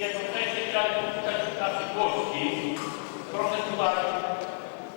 jednocześnie chciałem powitać klasy Polski. Proszę tutaj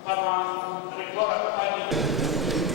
pana dyrektora kopalni.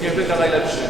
Niech wygra najlepszy.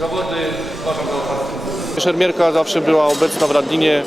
Zawody uważam za oparte. Szermierka zawsze była obecna w Radlinie.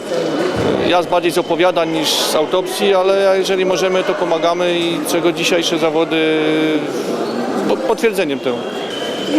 Ja z bardziej z opowiadań niż z autopsji, ale jeżeli możemy, to pomagamy i czego dzisiejsze zawody potwierdzeniem temu.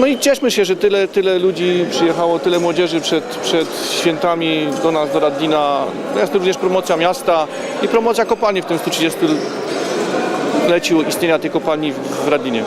No i cieszmy się, że tyle, tyle ludzi przyjechało, tyle młodzieży przed, przed świętami do nas, do Radlina. No Jest to również promocja miasta i promocja kopalni w tym 130-leciu istnienia tej kopalni w- Radlinie.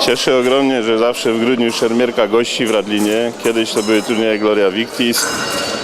Cieszy ogromnie, że zawsze w grudniu szermierka gości w Radlinie. Kiedyś to były turnieje Gloria Victis,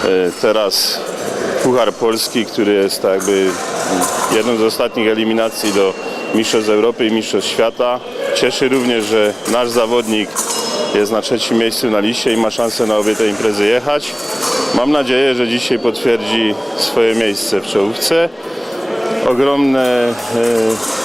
e, teraz Puchar Polski, który jest jakby jedną z ostatnich eliminacji do Mistrzostw Europy i Mistrzostw Świata. Cieszy również, że nasz zawodnik jest na trzecim miejscu na liście i ma szansę na obie te imprezy jechać. Mam nadzieję, że dzisiaj potwierdzi swoje miejsce w czołówce ogromne,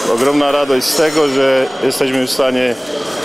e, ogromna radość z tego, że jesteśmy w stanie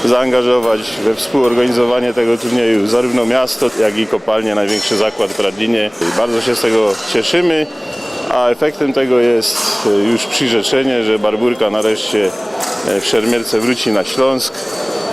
zaangażować we współorganizowanie tego turnieju zarówno miasto, jak i kopalnie, największy zakład w Radlinie. Bardzo się z tego cieszymy, a efektem tego jest e, już przyrzeczenie, że Barburka nareszcie e, w Szermierce wróci na Śląsk.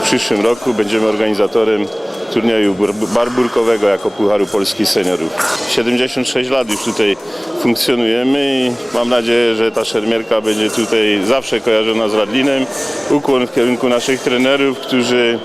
W przyszłym roku będziemy organizatorem turnieju bar- barburkowego jako Pucharu Polski Seniorów. 76 lat już tutaj funkcjonujemy i mam nadzieję, że ta szermierka będzie tutaj zawsze kojarzona z Radlinem. Ukłon w kierunku naszych trenerów, którzy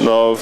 no,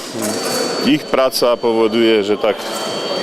ich praca powoduje, że tak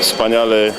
wspaniale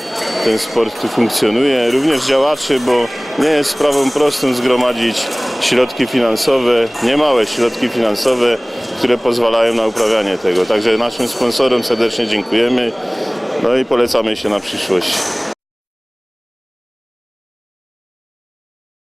ten sport tu funkcjonuje. Również działaczy, bo nie jest sprawą prostą zgromadzić środki finansowe, niemałe środki finansowe, które pozwalają na uprawianie tego. Także naszym sponsorom serdecznie dziękujemy. No i polecamy się na przyszłość.